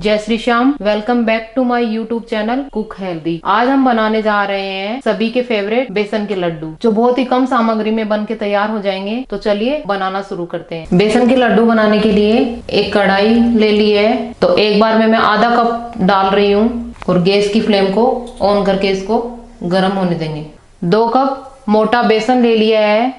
जय Shri Shyam welcome back to my YouTube channel cook healthy आज हम बनाने जा रहे हैं सभी के फेवरेट बेसन के लड्डू, जो बहुत ही कम सामग्री में बन के तैयार हो जाएँगे। तो चलिए बनाना शुरू करते हैं। बेसन के लड्डू बनाने के लिए एक कढ़ाई ले ली है। तो एक बार में मैं आधा कप डाल रही हूँ और गैस की फ्लेम को ऑन करके इसको गर्म होने देंगे। दो कप मोटा बेसन ले लिया है।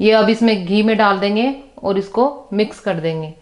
ये अब इसमें घी में डाल देंगे और इसको मिक्स कर देंगे।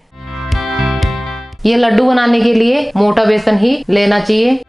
ये लड्डू बनाने के लिए मोटा बेसन ही लेना चाहिए।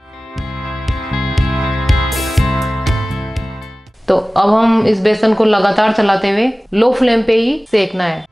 तो अब हम इस बेसन को लगातार चलाते हुए लो फ्लेम पे ही सेकना है।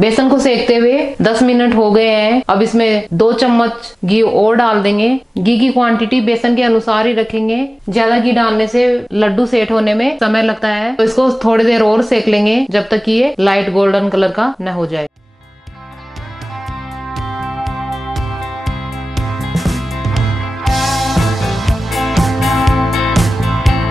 बेसन को सेकते हुए 10 मिनट हो गए हैं। अब इसमें दो चम्मच घी और डाल देंगे। घी की क्वांटिटी बेसन के अनुसार ही रखेंगे। ज़्यादा घी डालने से लड्डू सेट होने में समय लगता है। तो इसको थोड़ी देर और सेक लेंगे, जब तक ये लाइट गोल्डन कलर का न हो जाए।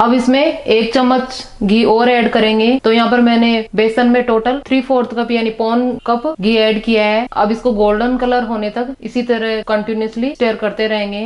अब इसमें एक चम्मच घी और ऐड करेंगे। तो यहाँ पर मैंने बेसन में टोटल थ्री फोर्थ कप यानी पौन कप घी ऐड किया है। अब इसको गोल्डन कलर होने तक इसी तरह कंटिन्यूसली स्टेयर करते रहेंगे।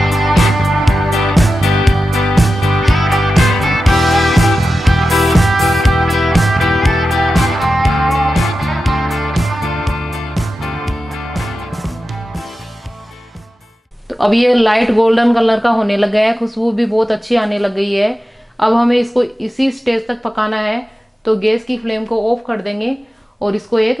अब ये लाइट गोल्डन कलर का होने लग गया है, खुशबू भी बहुत अच्छी आने लग गई है। अब हमें इसको इसी स्टेज तक पकाना है तो गैस की फ्लेम को ऑफ़ कर देंगे और इसको एक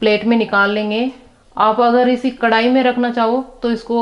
प्लेट में निकाल लेंगे। आप अगर इसी कढ़ाई में रखना चाहो तो इसको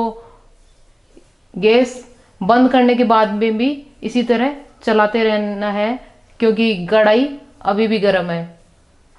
गैस बंद करने के बाद में भी इसी तरह चलाते रहना है, क्योंकि कढ़ाई अभी भी गर्म है।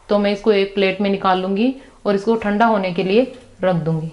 तो मैं इसको एक प्लेट में निकाल लूँगी और इसको ठंडा होने के लिए रख दूँगी।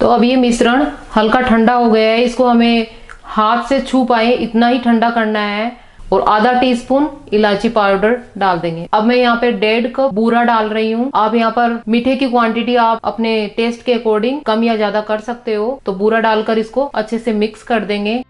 तो अब ये मिश्रण हल्का ठंडा हो गया है। इसको हमें हाथ से छू पाए, इतना ही ठंडा करना है और आधा टीस्पून इलायची पाउडर डाल देंगे। अब मैं यहाँ पे डेढ़ कप बूरा डाल रही हूँ। आप यहाँ पर मीठे की क्वांटिटी आप अपने टेस्ट के अकॉर्डिंग कम या ज़्यादा कर सकते हो। तो बूरा डालकर इसको अच्छे से मिक्स कर देंगे।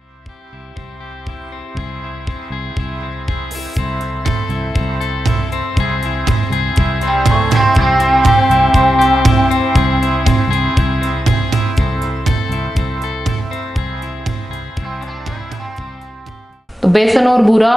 बेसन और बूरा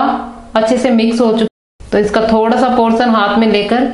अच्छे से मिक्स हो चुका तो इसका थोड़ा सा पोर्शन हाथ में लेकर,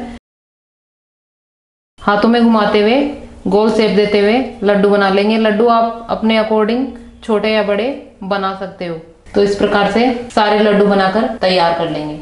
हाथों में घुमाते हुए, गोल शेप देते हुए लड्डू बना लेंगे। लड्डू आप अपने अकॉर्डिंग छोटे या बड़े बना सकते हो। तो इस प्रकार से सारे लड्डू बनाकर तैयार कर लेंगे।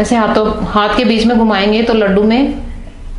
ऐसे हाथों, हाथ के बीच में घुमाएँगे तो लड्डू में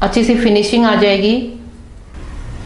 अच्छी सी फिनिशिंग आ जाएगी।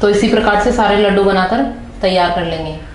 तो इसी प्रकार से सारे लड्डू बनाकर तैयार कर लेंगे।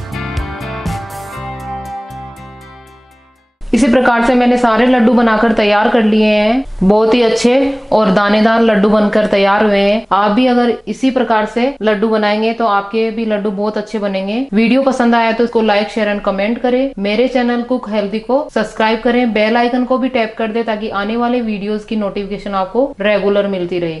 प्रकार से मैंने सारे लड्डू बनाकर तैयार कर लिए हैं। बहुत ही अच्छे और दानेदार लड्डू बनकर तैयार हुए हैं। आप भी अगर इसी प्रकार से लड्डू बनाएँगे तो आपके भी लड्डू बहुत अच्छे बनेंगे। वीडियो पसंद आया तो इसको लाइक शेयर एंड कमेंट करें। मेरे चैनल कुक हेल्दी को सब्सक्राइब करें। बेल आइकन को भी टैप कर दे ताकि आने वाले वीडियोज़ की नोटिफिकेशन आपको रेगुलर मिलती रहे।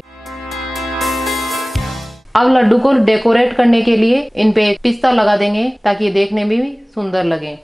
अब लड्डू को डेकोरेट करने के लिए इन पे पिस्ता लगा देंगे ताकि ये देखने में भी सुंदर लगे।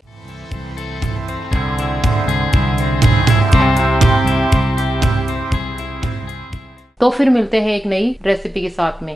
तो फिर मिलते हैं एक नई रेसिपी के साथ में।